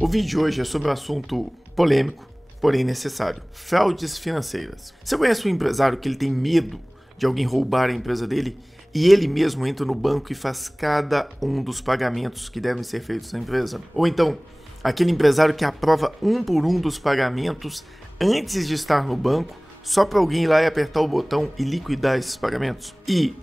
O vídeo de hoje é sobre um assunto polêmico, porém necessário: fraudes financeiras. Você conhece um empresário que ele tem medo de alguém roubar a empresa dele e ele mesmo entra no banco e faz cada um dos pagamentos que devem ser feitos na empresa? Ou então, aquele empresário que aprova um por um dos pagamentos antes de estar no banco só para alguém ir lá e apertar o botão e liquidar esses pagamentos. E,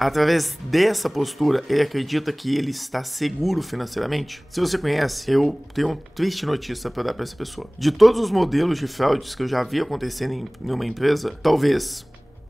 através dessa postura, ele acredita que ele está seguro financeiramente. Se você conhece, eu tenho uma triste notícia para dar para essa pessoa. De todos os modelos de fraudes que eu já vi acontecendo em uma empresa, talvez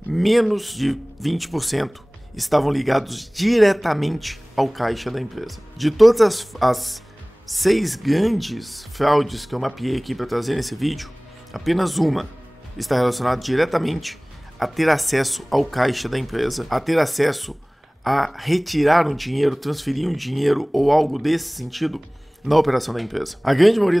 menos de 20% estavam ligados diretamente ao caixa da empresa. De todas as, as seis grandes fraudes que eu mapeei aqui para trazer nesse vídeo, apenas uma está relacionado diretamente a ter acesso ao caixa da empresa, a ter acesso a retirar um dinheiro, transferir um dinheiro ou algo desse sentido na operação da empresa. A grande maioria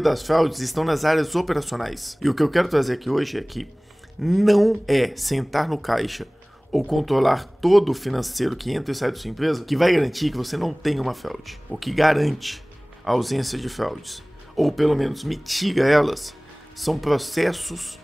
das fraudes estão nas áreas operacionais. E o que eu quero trazer aqui hoje é que não é sentar no caixa ou controlar todo o financeiro que entra e sai da sua empresa que vai garantir que você não tenha uma fraude. O que garante a ausência de fraudes, ou pelo menos mitiga elas, são processos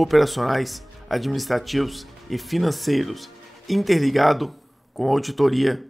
operacionais, administrativos e financeiros, interligado com auditoria,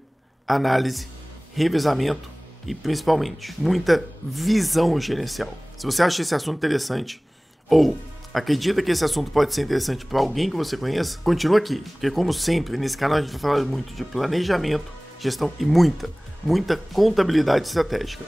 análise, revezamento e principalmente muita visão gerencial. Se você acha esse assunto interessante ou acredita que esse assunto pode ser interessante para alguém que você conheça, continua aqui, porque como sempre nesse canal a gente vai falar muito de planejamento, gestão e muita, muita contabilidade estratégica.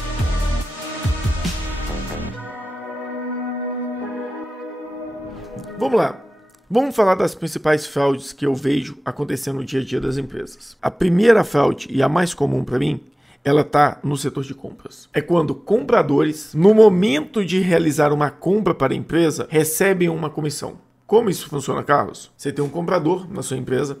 Vamos lá. Vamos falar das principais fraudes que eu vejo acontecendo no dia a dia das empresas. A primeira fraude e a mais comum para mim, ela está no setor de compras. É quando compradores, no momento de realizar uma compra para a empresa, recebem uma comissão. Como isso funciona, Carlos? Você tem um comprador na sua empresa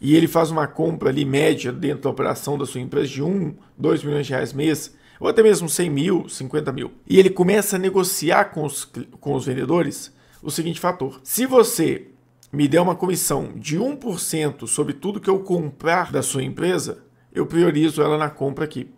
e ele faz uma compra ali média dentro da operação da sua empresa de 1, 2 milhões de reais mês, ou até mesmo 100 mil, 50 mil. E ele começa a negociar com os, com os vendedores o seguinte fator: se você me der uma comissão de 1% sobre tudo que eu comprar da sua empresa, eu priorizo ela na compra aqui.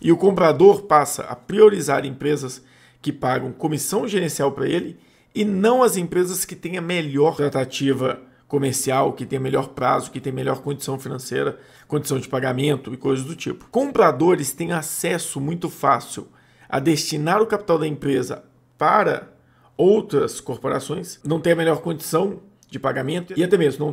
E o comprador passa a priorizar empresas que pagam comissão gerencial para ele e não as empresas que têm a melhor tratativa comercial, que tem melhor prazo, que tem melhor condição financeira, condição de pagamento e coisas do tipo. Compradores têm acesso muito fácil a destinar o capital da empresa para outras corporações não têm a melhor condição de pagamento e até mesmo não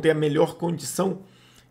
têm a melhor condição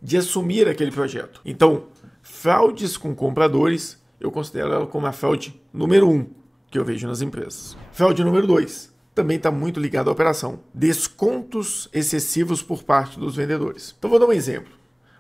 de assumir aquele projeto. Então, fraudes com compradores, eu considero ela como a fraude número um que eu vejo nas empresas. Fraude número dois também está muito ligado à operação. Descontos excessivos por parte dos vendedores. Então, vou dar um exemplo.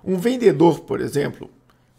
Um vendedor, por exemplo,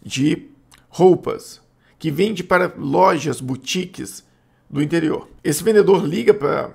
de roupas, que vende para lojas, boutiques do interior. Esse vendedor liga para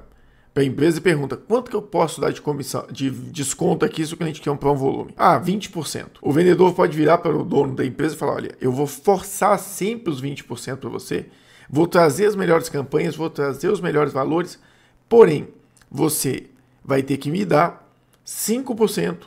a empresa e pergunta quanto que eu posso dar de comissão, de desconto aqui se o cliente quer comprar um volume. Ah, 20%. O vendedor pode virar para o dono da empresa e falar: olha, eu vou forçar sempre os 20% para você, vou trazer as melhores campanhas, vou trazer os melhores valores, porém, você vai ter que me dar 5%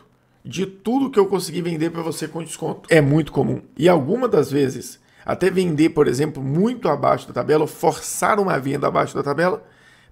de tudo que eu conseguir vender para você com desconto. É muito comum. E algumas das vezes, até vender, por exemplo, muito abaixo da tabela, forçar uma venda abaixo da tabela,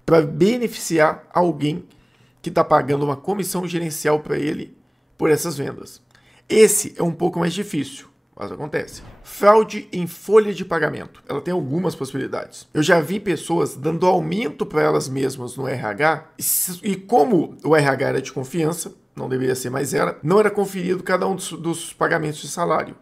para beneficiar alguém que está pagando uma comissão gerencial para ele por essas vendas. Esse é um pouco mais difícil, mas acontece. Fraude em folha de pagamento. Ela tem algumas possibilidades. Eu já vi pessoas dando aumento para elas mesmas no RH e como o RH era de confiança, não deveria ser, mas era, não era conferido cada um dos, dos pagamentos de salário.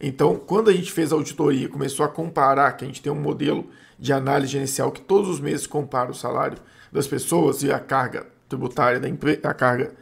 Então, quando a gente fez a auditoria e começou a comparar, que a gente tem um modelo de análise gerencial que todos os meses compara o salário das pessoas e a carga tributária da empresa, a carga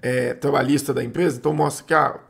é, trabalhista da empresa, então mostra que ah,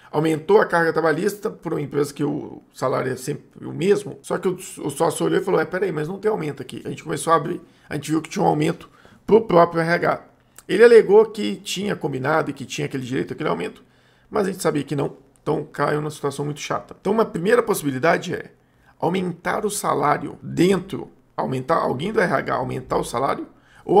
aumentou a carga trabalhista por uma empresa que o salário é sempre o mesmo, só que o, o sócio olhou e falou, é, peraí, mas não tem aumento aqui. A gente começou a abrir, a gente viu que tinha um aumento para o próprio RH. Ele alegou que tinha combinado e que tinha aquele direito aquele aumento, mas a gente sabia que não, então caiu numa situação muito chata. Então uma primeira possibilidade é aumentar o salário dentro, aumentar alguém do RH aumentar o salário, ou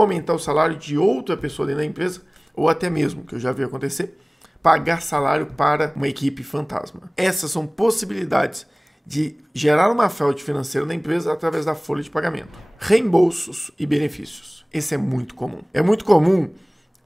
aumentar o salário de outra pessoa dentro da empresa, ou até mesmo, que eu já vi acontecer, pagar salário para uma equipe fantasma. Essas são possibilidades de gerar uma fraude financeira na empresa através da folha de pagamento. Reembolsos e benefícios. Esse é muito comum. É muito comum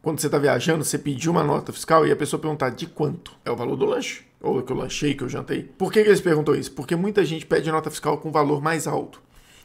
quando você está viajando, você pedir uma nota fiscal e a pessoa perguntar de quanto é o valor do lanche, ou que eu lanchei, que eu jantei. Por que, que eles perguntam isso? Porque muita gente pede nota fiscal com valor mais alto.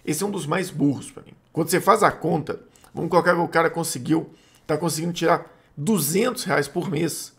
Esse é um dos mais burros para mim. Quando você faz a conta, vamos colocar que o cara conseguiu, está conseguindo tirar 200 reais por mês,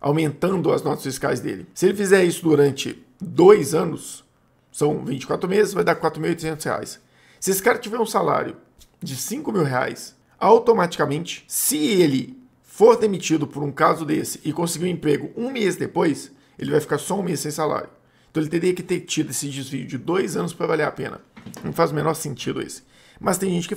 aumentando as notas fiscais dele. Se ele fizer isso durante dois anos, são 24 meses, vai dar 4.800 reais. Se esse cara tiver um salário de 5 mil reais, automaticamente, se ele for demitido por um caso desse e conseguir um emprego um mês depois, ele vai ficar só um mês sem salário. Então ele teria que ter tido esse desvio de dois anos para valer a pena. Não faz o menor sentido esse. Mas tem gente que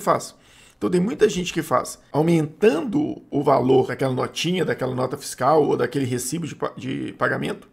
faz. Então tem muita gente que faz, aumentando o valor daquela notinha, daquela nota fiscal ou daquele recibo de, de pagamento,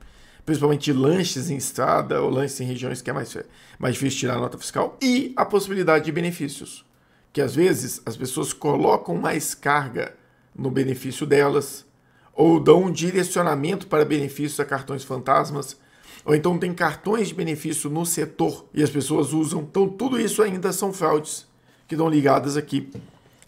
principalmente lanches em estrada ou lanches em regiões que é mais, mais difícil tirar a nota fiscal, e a possibilidade de benefícios, que às vezes as pessoas colocam mais carga no benefício delas, ou dão um direcionamento para benefícios a cartões fantasmas, ou então tem cartões de benefício no setor e as pessoas usam. Então tudo isso ainda são fraudes que estão ligadas aqui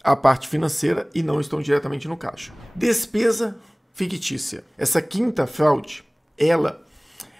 à parte financeira e não estão diretamente no caixa. Despesa fictícia. Essa quinta fraude, ela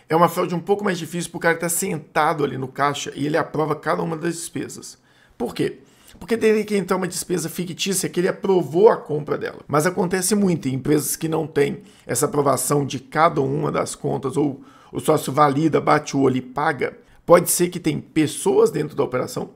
é uma fraude um pouco mais difícil porque o cara está sentado ali no caixa e ele aprova cada uma das despesas. Por quê? Porque teria que entrar uma despesa fictícia que ele aprovou a compra dela. Mas acontece muito em empresas que não têm essa aprovação de cada uma das contas ou o sócio valida, bate o olho e paga. Pode ser que tem pessoas dentro da operação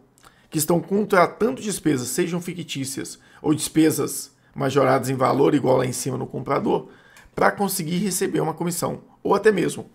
que estão contratando despesas, sejam fictícias ou despesas majoradas em valor igual lá em cima no comprador, para conseguir receber uma comissão. Ou até mesmo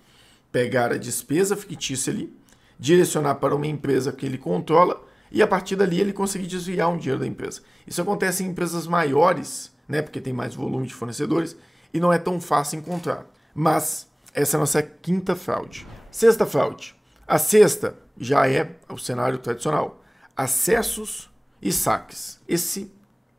pegar a despesa fictícia ali, direcionar para uma empresa que ele controla e a partir dali ele conseguir desviar um dinheiro da empresa. Isso acontece em empresas maiores, né, porque tem mais volume de fornecedores e não é tão fácil encontrar. Mas essa é a nossa quinta fraude. Sexta fraude. A sexta já é o cenário tradicional acessos e saques. Esse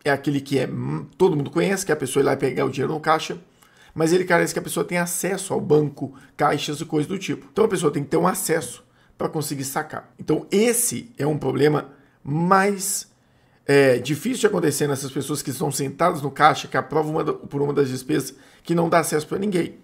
é aquele que é todo mundo conhece, que a pessoa ir lá pegar o dinheiro no caixa, mas ele carece que a pessoa tenha acesso ao banco, caixas e coisas do tipo. Então a pessoa tem que ter um acesso para conseguir sacar. Então esse é um problema mais é, difícil de acontecer nessas pessoas que estão sentadas no caixa, que aprovam uma, por uma das despesas que não dá acesso para ninguém.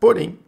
Porém,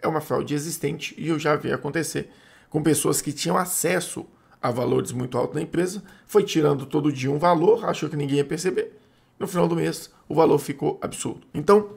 é uma fraude existente e eu já vi acontecer com pessoas que tinham acesso a valores muito altos na empresa, foi tirando todo dia um valor, achou que ninguém ia perceber. No final do mês, o valor ficou absurdo. Então,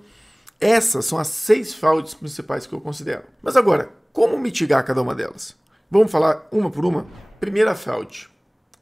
essas são as seis fraudes principais que eu considero. Mas agora, como mitigar cada uma delas? Vamos falar uma por uma? Primeira fraude: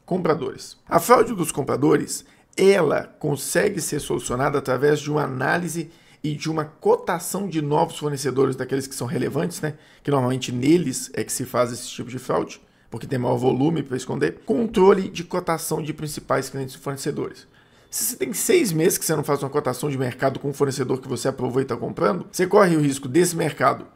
compradores. A fraude dos compradores, ela consegue ser solucionada através de uma análise e de uma cotação de novos fornecedores daqueles que são relevantes, né? Que normalmente neles é que se faz esse tipo de fraude porque tem maior volume para esconder. Controle de cotação de principais clientes e fornecedores. Se você tem seis meses que você não faz uma cotação de mercado com um fornecedor que você aprovou está comprando, você corre o risco desse mercado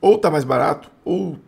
ou tá mais barato, ou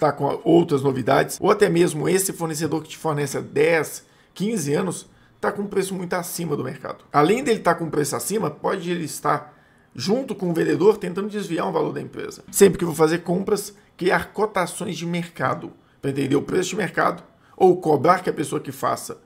tá com outras novidades, ou até mesmo esse fornecedor que te fornece há 10, 15 anos está com um preço muito acima do mercado. Além dele estar tá com um preço acima, pode ele estar junto com o vendedor tentando desviar o valor da empresa. Sempre que vou fazer compras, criar cotações de mercado para entender o preço de mercado, ou cobrar que a pessoa que faça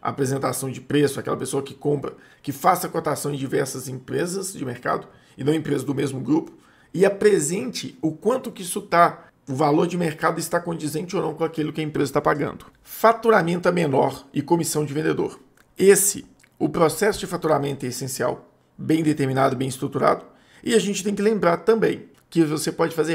a apresentação de preço, aquela pessoa que compra, que faça cotação em diversas empresas de mercado, e não empresas do mesmo grupo, e apresente o quanto que isso está, o valor de mercado está condizente ou não com aquilo que a empresa está pagando. Faturamento é menor e comissão de vendedor. Esse, o processo de faturamento é essencial, bem determinado, bem estruturado, e a gente tem que lembrar também que você pode fazer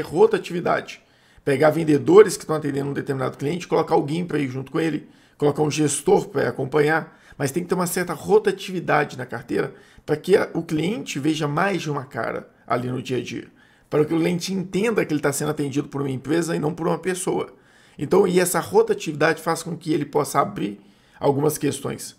rotatividade pegar vendedores que estão atendendo um determinado cliente, colocar alguém para ir junto com ele, colocar um gestor para acompanhar, mas tem que ter uma certa rotatividade na carteira para que o cliente veja mais de uma cara ali no dia a dia, para que o cliente entenda que ele está sendo atendido por uma empresa e não por uma pessoa. Então, e essa rotatividade faz com que ele possa abrir algumas questões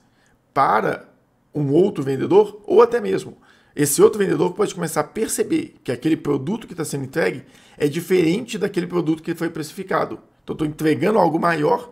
para um outro vendedor ou até mesmo esse outro vendedor pode começar a perceber que aquele produto que está sendo entregue é diferente daquele produto que foi precificado. Então, estou entregando algo maior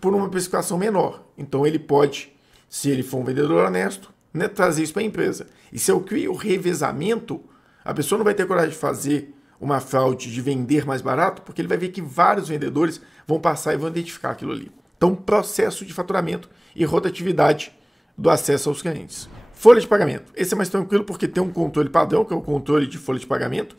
por uma precificação menor. Então, ele pode, se ele for um vendedor honesto, né, trazer isso para a empresa. E se eu crio o revezamento, a pessoa não vai ter coragem de fazer uma fraude de vender mais barato? Porque ele vai ver que vários vendedores vão passar e vão identificar aquilo ali. Então, processo de faturamento e rotatividade do acesso aos clientes. Folha de pagamento. Esse é mais tranquilo porque tem um controle padrão, que é o controle de folha de pagamento,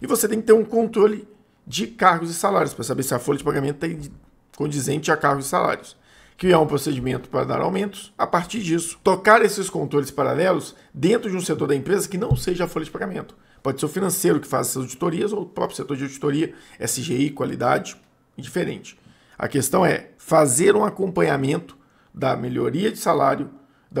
e você tem que ter um controle de cargos e salários para saber se a folha de pagamento está condizente a cargos e salários. Criar um procedimento para dar aumentos. A partir disso, tocar esses controles paralelos dentro de um setor da empresa que não seja a folha de pagamento. Pode ser o financeiro que faz essas auditorias ou o próprio setor de auditoria, SGI, qualidade, diferente. A questão é fazer um acompanhamento da melhoria de salário, da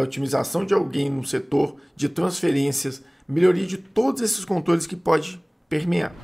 otimização de alguém no setor, de transferências, melhoria de todos esses controles que pode permear.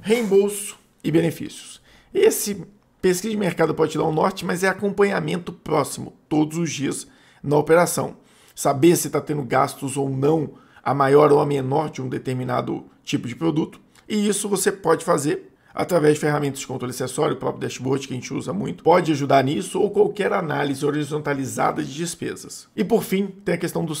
Reembolso e benefícios. Esse pesquisa de mercado pode te dar um norte, mas é acompanhamento próximo, todos os dias na operação. Saber se está tendo gastos ou não, a maior ou a menor de um determinado tipo de produto. E isso você pode fazer através de ferramentas de controle acessório, o próprio dashboard que a gente usa muito, pode ajudar nisso ou qualquer análise horizontalizada de despesas. E por fim, tem a questão dos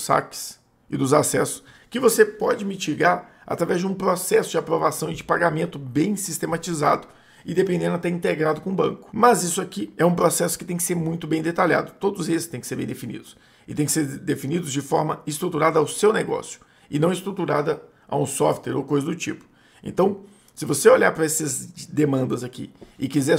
saques e dos acessos, que você pode mitigar através de um processo de aprovação e de pagamento bem sistematizado e dependendo até integrado com o banco. Mas isso aqui é um processo que tem que ser muito bem detalhado. Todos esses têm que ser bem definidos. E tem que ser definidos de forma estruturada ao seu negócio e não estruturada a um software ou coisa do tipo. Então, se você olhar para essas demandas aqui e quiser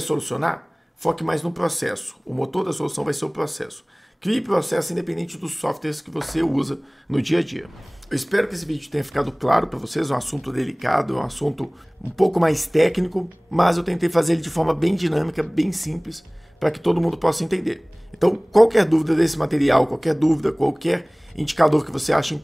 solucionar, foque mais no processo. O motor da solução vai ser o processo. Crie processo independente dos softwares que você usa no dia a dia. Eu espero que esse vídeo tenha ficado claro para vocês. É um assunto delicado, é um assunto um pouco mais técnico, mas eu tentei fazer ele de forma bem dinâmica, bem simples, para que todo mundo possa entender. Então, qualquer dúvida desse material, qualquer dúvida, qualquer indicador que você ache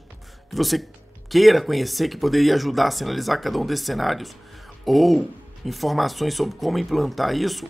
que você queira conhecer, que poderia ajudar a sinalizar cada um desses cenários, ou informações sobre como implantar isso,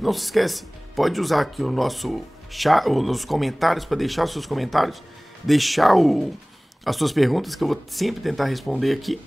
não se esquece, pode usar aqui o nosso chat, nos comentários para deixar os seus comentários, deixar o, as suas perguntas que eu vou sempre tentar responder aqui.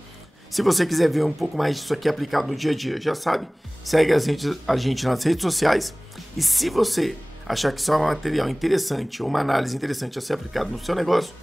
Se você quiser ver um pouco mais disso aqui aplicado no dia a dia, já sabe, segue a gente, a gente nas redes sociais. E se você achar que isso é um material interessante ou uma análise interessante a ser aplicado no seu negócio,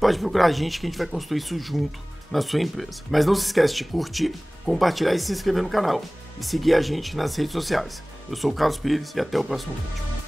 pode procurar a gente que a gente vai construir isso junto na sua empresa. Mas não se esquece de curtir, compartilhar e se inscrever no canal. E seguir a gente nas redes sociais. Eu sou o Carlos Pires e até o próximo vídeo.